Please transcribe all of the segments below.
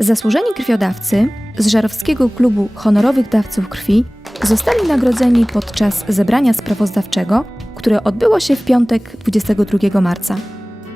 Zasłużeni krwiodawcy z Żarowskiego Klubu Honorowych Dawców Krwi zostali nagrodzeni podczas zebrania sprawozdawczego, które odbyło się w piątek 22 marca.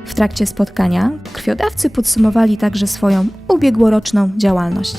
W trakcie spotkania krwiodawcy podsumowali także swoją ubiegłoroczną działalność.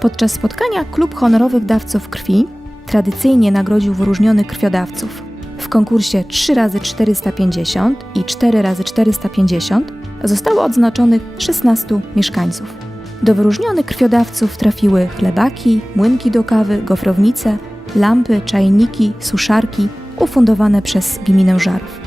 Podczas spotkania Klub Honorowych Dawców Krwi tradycyjnie nagrodził wyróżnionych krwiodawców. W konkursie 3 razy 450 i 4 razy 450 zostało odznaczonych 16 mieszkańców. Do wyróżnionych krwiodawców trafiły chlebaki, młynki do kawy, gofrownice, lampy, czajniki, suszarki ufundowane przez gminę Żarów.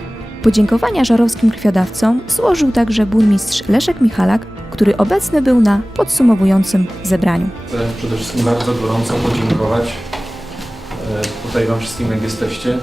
Podziękowania żarowskim krwiodawcom złożył także burmistrz Leszek Michalak, który obecny był na podsumowującym zebraniu. Chcę przede wszystkim bardzo gorąco podziękować e, tutaj Wam wszystkim, jak jesteście,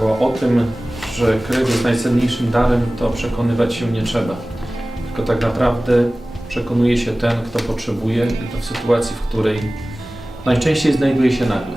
bo o tym, że krew jest najcenniejszym darem, to przekonywać się nie trzeba. Tylko tak naprawdę przekonuje się ten, kto potrzebuje i to w sytuacji, w której najczęściej znajduje się nagle.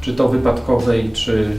Czy to wypadkowej, czy,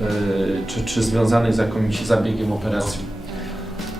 e, czy, czy związanej z jakimś zabiegiem operacji.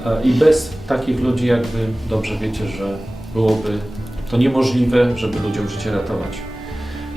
E, I bez takich ludzi, jakby dobrze wiecie, że byłoby to niemożliwe, żeby ludziom życie ratować.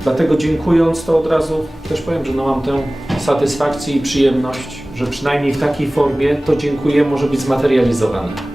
Dlatego dziękując, to od razu też powiem, że no mam tę satysfakcję i przyjemność, że przynajmniej w takiej formie to dziękuję może być zmaterializowane.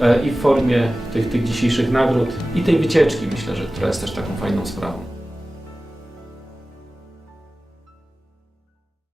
E, I w formie tych, tych dzisiejszych nagród i tej wycieczki myślę, że która jest też taką fajną sprawą.